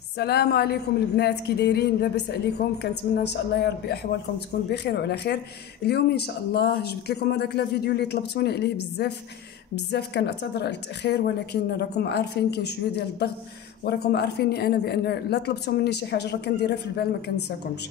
السلام عليكم البنات كي دايرين لاباس عليكم كنتمنى إن شاء الله يا ربي أحوالكم تكون بخير وعلى خير. اليوم إن شاء الله جبت لكم هذاك لا فيديو اللي طلبتوني عليه بزاف بزاف كنعتذر على التأخير ولكن راكم عارفين كاين شوية ديال الضغط وراكم عارفيني أنا بأن لا طلبتوا مني شي حاجة راه كنديرها في البال ما كنساكمش.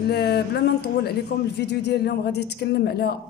بلا ما نطول عليكم الفيديو ديال اليوم غادي يتكلم على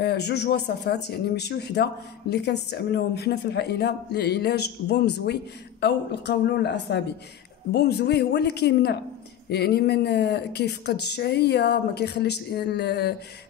آه، جوج وصفات يعني ماشي وحدة اللي كنستعملوهم حنا في العائلة لعلاج بومزوي أو القولون العصبي. بومزوي هو اللي كيمنع. يعني من آه، كيفقد الشهية ما كيخليش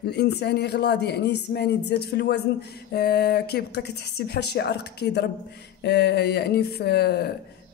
الإنسان يغلاض يعني يسمان يتزاد في الوزن آه، كيبقى كتحسي بحال شي عرق كيضرب يعني في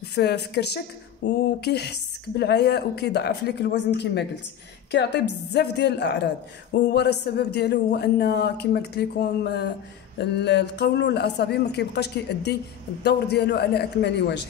في, في كرشك وكيحسك بالعياء وكيضعف لك الوزن كما قلت. كيعطي بزاف ديال الأعراض. وهو راه السبب ديالو هو أن كما قلت لكم آه، القولون العصبي ما كيبقاش كيأدي الدور ديالو على أكمل وجه.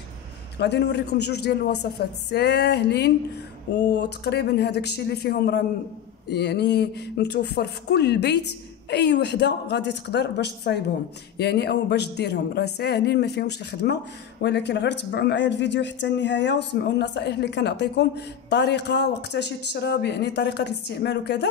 غادي نوريكم جوج ديال الوصفات ساهلين وتقريبا هذاك الشيء اللي فيهم راه يعني متوفر في كل بيت أي وحدة غادي تقدر باش تصايبهم يعني أو باش ديرهم. راه ساهلين ما فيهمش الخدمة. ولكن غير تبعوا معايا الفيديو حتى النهاية وسمعوا النصائح اللي كنعطيكم. طريقة وقتاش تشرب يعني طريقة الاستعمال وكذا.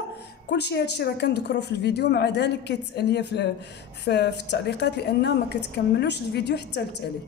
كلشي هادشي راه كنذكروا في الفيديو. مع ذلك كيتسأل في, في, في التعليقات لأن ما كتكملوش الفيديو حتى للتالي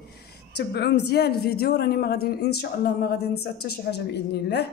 تبعوا مزيان الفيديو راني ما غادي إن شاء الله ما غادي ننسى حتى شي حاجة بإذن الله.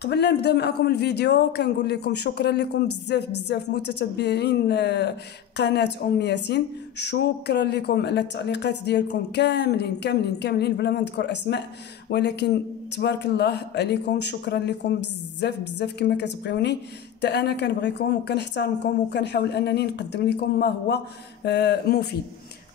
قبل لا نبدأ معكم الفيديو كنقول لكم شكرا لكم بزاف بزاف متتبعين آه، قناة أم ياسين. شكرا لكم على التعليقات ديالكم كاملين كاملين كاملين بلا ما نذكر أسماء. ولكن تبارك الله عليكم شكرا لكم بزاف بزاف كما كتبغيوني. حتى أنا كنبغيكم وكنحترمكم وكنحاول أنني نقدم لكم ما هو آه، مفيد.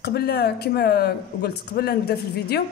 قبل كما قلت قبل نبدا في الفيديو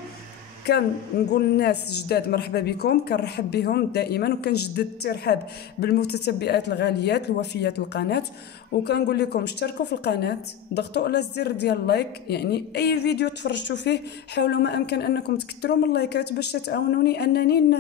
كنقول للناس جداد مرحبا بكم كنرحب بهم دائما وكنجدد الترحاب بالمتتبعات الغاليات الوفيات القناة. وكنقول لكم اشتركوا في القناة ضغطوا على الزر ديال ال like يعني أي فيديو تفرجتوا فيه حاولوا ما أمكن أنكم تكثروا من اللايكات باش تعاونوني أنني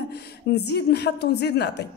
نزيد نحط ونزيد نعطي.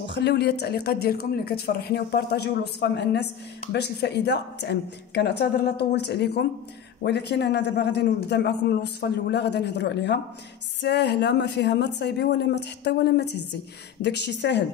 وخليو لي التعليقات ديالكم اللي كتفرحني وبارطاجيو الوصفة مع الناس باش الفائدة تعم. كنعتذر لا طولت عليكم ولكن أنا دابا غادي نبدأ معكم الوصفة الأولى غادي نهضروا عليها. ساهلة ما فيها ما تصايبي ولا ما تحطي ولا ما تهزي. داكشي ساهل.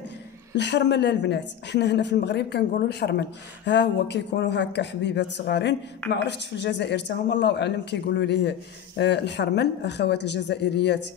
الحرمل البنات. حنا هنا في المغرب كنقولوا الحرمل. ها هو كيكونوا هكا حبيبات صغارين. ما عرفتش في الجزائر حتى هما الله أعلم كيقولوا ليه آه الحرمل. أخوات الجزائريات.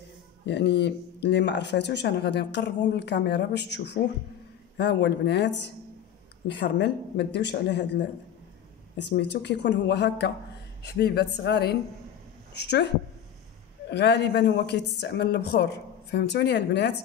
يعني اللي ما عرفاتوش أنا غادي نقربوا من الكاميرا باش تشوفوه. ها هو البنات الحرمل ما ديوش على هذا سميتو كيكون هو هكا حبيبات صغارين. شفتوه؟ غالبا هو كيتستعمل البخور. فهمتوني يا البنات؟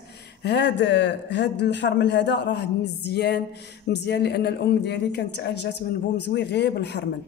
هاد هاد الحرمل هذا راه مزيان مزيان لأن الأم ديالي كانت تعالجات من بومزوي غير بالحرمل.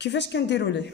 كيفاش كنديروا ليه؟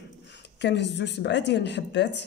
كنهزو سبعة ديال الحبات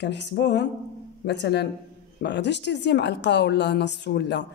كنحسبوهم. مثلا ما غاديش تهزي معلقه ولا نص ولا.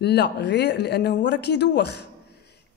لا غير لأنه هو راه كيدوخ.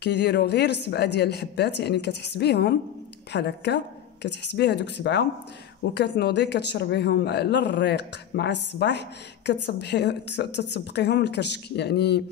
كيديروا غير سبعة ديال الحبات يعني كتحسبيهم بحال هكا كتحسبي هذوك سبعة. وكتنوضي كتشربيهم على الريق مع الصباح. كتصبحي تتسبقيهم الكرشك. يعني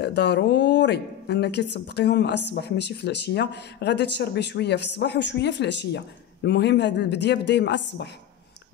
ضروري انك تسبقيهم مع الصباح ماشي في العشية. غادي تشربي شوية في الصباح وشوية في العشية. المهم هاد البدية بداي مع الصباح.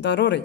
ضروري.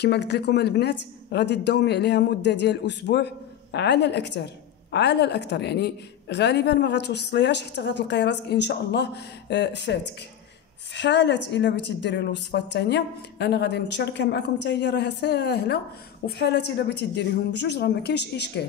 كما قلت لكم البنات غادي تداومي عليها مدة ديال أسبوع على الأكثر على الأكثر يعني غالبا ما غتوصليهاش حتى غتلقاي راسك إن شاء الله آه، فاتك. في حالة إلا بغيتي ديري الوصفة الثانية أنا غادي نتشاركها معكم حتى هي راها ساهله وفي حالة إلا بغيتي ديريهم بجوج راه ما كاينش إشكال.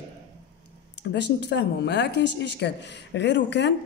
باش نتفاهموا ما كاينش إشكال. غير وكان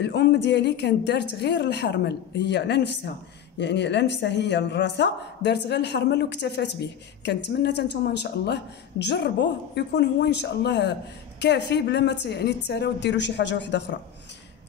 الأم ديالي كانت دارت غير الحرمل هي على نفسها. يعني على نفسها هي لراسها دارت غير الحرمل واكتفات به. كنتمنى نتوما إن شاء الله تجربوه يكون هو إن شاء الله كافي بلا ما يعني تساراو ديروا شي حاجة واحدة أخرى.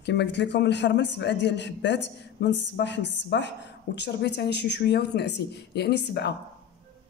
كما قلت لكم الحرمل سبعه ديال الحبات من الصباح للصباح وتشربي ثاني شي شوية وتنعسي يعني سبعة.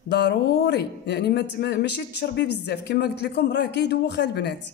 ضروري. يعني ما ماشي تشربي بزاف. كما قلت لكم راه كيدوخ البنات.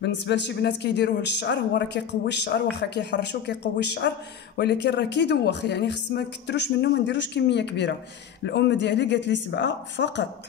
بالنسبة لشي بنات كيديروه للشعر هو راه كيقوي الشعر واخا كيحرشو كيقوي الشعر ولكن راه كيدوخ يعني خص ما كثروش منه ما نديروش كمية كبيرة. الأم ديالي قالت لي سبعة فقط.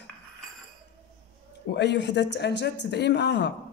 وأي وحدة تعالجات تدعي معاها.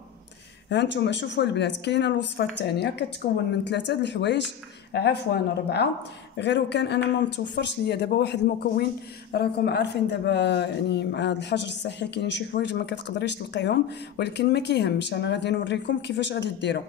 ها نتوما شوفوا البنات كاينة الوصفة الثانية كتكون من ثلاثة د الحوايج. عفوا ربعه غير وكان أنا ما متوفرش ليا. دابا واحد المكون راكم عارفين دابا يعني مع هذا الحجر الصحي كاين شي حوايج ما كتقدريش تلقيهم ولكن ما كيهمش. أنا غادي نوريكم كيفاش غادي ديروا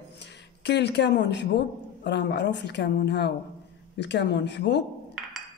كاين الكمون حبوب راه معروف الكمون ها هو. الكمون حبوب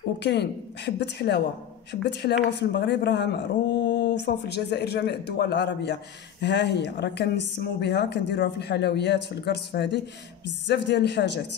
وكاين حبة حلاوة. حبة حلاوة في المغرب راها معروفة وفي الجزائر جميع الدول العربية. ها هي. راه كنسمو بها كنديروها في الحلويات في القرص في هذه بزاف ديال الحاجات.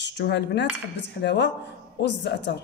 شفتوها البنات حبه حلاوة والزعتر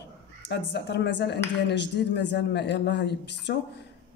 هاد الزعتر مازال عندي أنا جديد مازال ما يلاه يبستو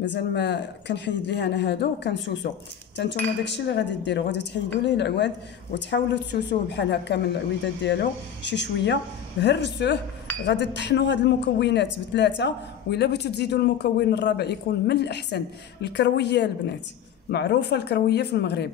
مازال ما كنحيد ليه أنا هادو وكنسوسو. حتى نتوما داكشي اللي غادي ديروا غادي تحيدوا ليه العواد وتحاولوا تسوسوه بحال هكا من العويدات ديالو شي شوية. هرسوه غادي تطحنوا هاد المكونات بثلاثه وإلا بغيتو تزيدوا المكون الرابع يكون من الأحسن. الكروية البنات معروفة الكروية في المغرب.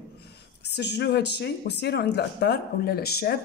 سجلوا هاد الشيء وسيروا عند العطار ولا العشاب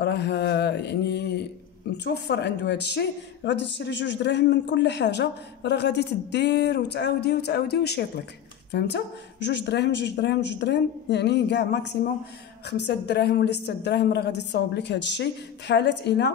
راه يعني متوفر عنده هذا الشيء غادي تشري جوج دراهم من كل حاجة راه غادي تدير وتعاودي وتعاودي ويشيط لك فهمتوا جوج دراهم جوج دراهم جوج دراهم يعني كاع maximum خمسة دراهم ولا ستة دراهم راه غادي تصاوب لك هذا الشيء في حاله إلى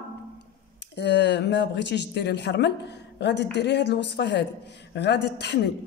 آه، ما بغيتيش ديري الحرمل غادي ديري هاد الوصفة هذه غادي تطحني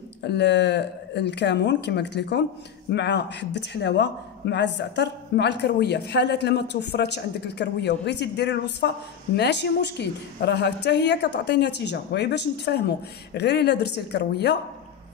الكمون كما قلت لكم مع حبة حلاوة مع الزعتر مع الكروية. في حاله لما توفرتش عندك الكروية وبغيتي ديري الوصفة ماشي مشكل. راه حتى هي كتعطي نتيجة. وهي باش نتفاهموا غير إلا درتي الكروية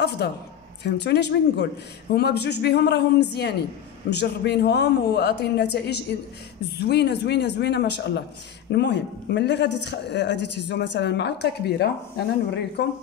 أفضل. فهمتوني اش بغيت نقول؟ هما بجوج بهم راهم مزيانين. مجربينهم وعاطين نتائج زوينة زوينة زوينة ما شاء الله. المهم ملي غادي تخ... غادي تهزوا مثلا معلقة كبيرة أنا نوري لكم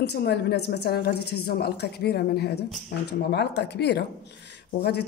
أنتم البنات مثلا غادي تهزوا معلقة كبيرة من هذا. أنتم معلقة كبيرة. وغادي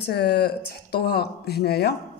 تحطوها هنايا.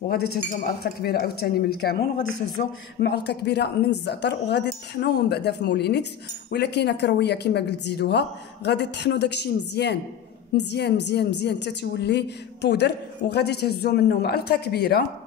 وغادي تهزوا معلقة كبيرة عاوتاني من الكمون وغادي تهزوا معلقة كبيرة من الزعتر وغادي تطحنوه من بعدا في Moulinex ولا كاينة كروية كما قلت زيدوها. غادي تطحنوا داكشي مزيان مزيان مزيان مزيان حتى تولي بودر. وغادي تهزوا منه معلقة كبيرة.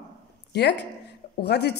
ياك؟ وغادي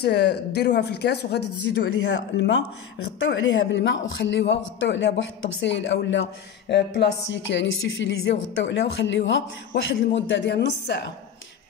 ديروها في الكاس وغادي تزيدوا عليها الماء غطيو عليها بالماء وخليوها وغطيو عليها بواحد الطبسيل اولا آه، بلاستيك يعني سوفيليزي وغطيو عليها وخليوها واحد المدة ديال نص ساعة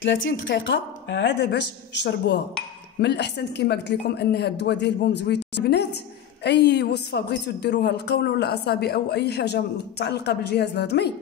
30 دقيقة عاد باش شربوها. من الأحسن كما قلت لكم انها الدواء ديال بومزويت البنات أي وصفة بغيتو ديروها القولون ولا الاصابع أو أي حاجة متعلقة بالجهاز الهضمي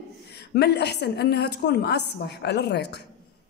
من الأحسن أنها تكون مع الصباح على الريق.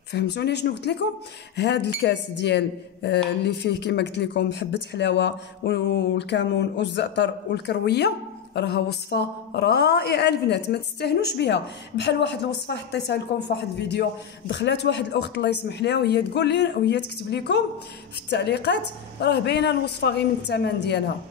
فهمتوني شنو قلت لكم؟ هاد الكاس ديال آه اللي فيه كما قلت لكم حبة حلاوة والكمون والزعتر والكروية راها وصفة رائعة البنات ما تستهنوش بها. بحال واحد الوصفة حطيتها لكم في واحد الفيديو. دخلات واحد الأخت الله يسمح لها وهي تقول لي وهي تكتب لكم في التعليقات راه باينة الوصفة غير من الثمن ديالها.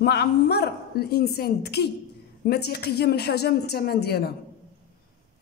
ما عمر الإنسان ذكي ما تيقيم الحاجة من الثمن ديالها.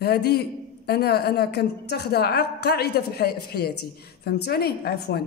هذه أنا أنا كنت قاعدة في الحي... في حياتي فهمتوني؟ عفوا.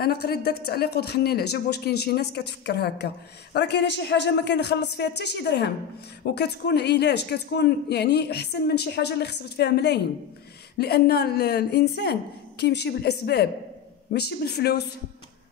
أنا قريت داك التعليق ودخلني العجب واش كاين شي ناس كتفكر هكا. راه كاينة شي حاجة ما كنخلص فيها حتى شي درهم. وكتكون علاج كتكون يعني أحسن من شي حاجة اللي خسرت فيها ملايين. لأن الإنسان كيمشي بالأسباب ماشي بالفلوس.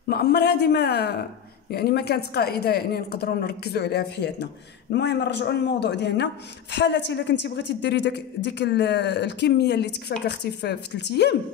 ما عمر هذه ما يعني ما كانت قاعدة يعني نقدروا نركزوا عليها في حياتنا. المهم نرجعوا للموضوع ديالنا. في حاله إلا كنتي بغيتي ديري داك ديك الكمية اللي تكفاك أختي في 3 أيام.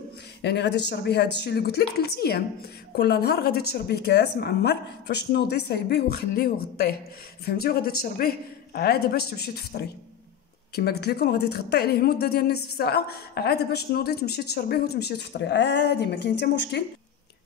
يعني غادي تشربي هذا الشيء اللي قلت لك 3 أيام. كل نهار غادي تشربي كاس معمر فاش تنوضي صايبيه وخليه وغطيه. فهمتي؟ وغادي تشربيه عاد باش تمشي تفطري. كما قلت لكم غادي تغطي عليه مده ديال نصف ساعة عاد باش تنوضي تمشي تشربيه وتمشي تفطري. عادي ما كاين حتى مشكل.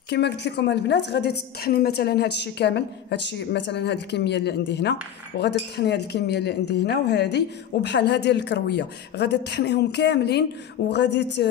كما قلت لكم البنات غادي تطحني مثلا هذا الشيء كامل هذا الشيء مثلا هذه الكمية اللي عندي هنا وغادي تطحني هذه الكمية اللي عندي هنا وهذه وبحال هذه الكروية. غادي تطحنيهم كاملين وغادي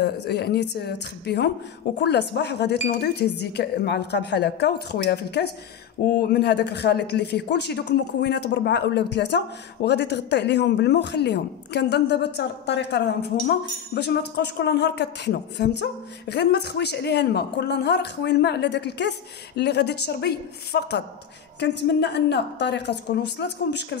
يعني تخبيهم وكل صباح غادي تنوضي وتهزي معلقة بحال هكا وتخويها في الكاس. ومن هذاك الخليط اللي فيه كلشي دوك المكونات بربعه اولا بثلاثة وغادي تغطي عليهم بالماء وخليهم. كنظن دابا الطريقة راه مفهومه باش ما تبقاوش كل نهار كطحنوا فهمتوا غير ما تخويش عليها الماء. كل نهار خوي الماء على داك الكاس اللي غادي تشربي فقط. كنتمنى أن الطريقة تكون وصلتكم بشكل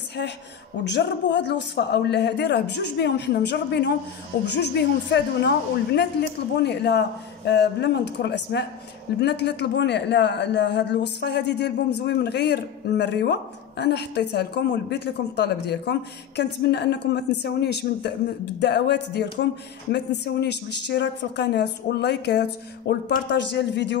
صحيح وتجربوا هاد الوصفة اولا هذه راه بجوج بهم حنا مجربينهم وبجوج بهم فادونا. والبنات اللي طلبوني على آه، بلا ما نذكر الأسماء البنات اللي طلبوني على على هاد الوصفة هذه ديال بومزوي من غير المريوة. أنا حطيتها لكم ولبيت لكم الطلب ديالكم. كنتمنى أنكم ما تنسونيش من بالدعوات ديالكم. ما تنسونيش بالاشتراك في القناة واللايكات والبارطاج ديال الفيديو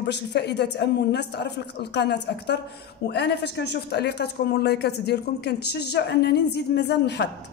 باش الفائدة تام والناس تعرف القناة أكثر وأنا فاش كنشوف تعليقاتكم واللايكات ديالكم كنتشجع أنني نزيد مازال نحط.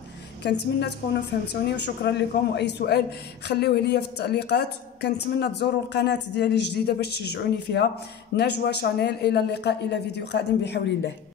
كنتمنى تكونوا فهمتوني وشكرا لكم. وأي سؤال خليوه ليا في التعليقات. كنتمنى تزوروا القناة ديالي الجديدة باش تشجعوني فيها. نجوى شانيل. إلى اللقاء إلى فيديو قادم بحول الله.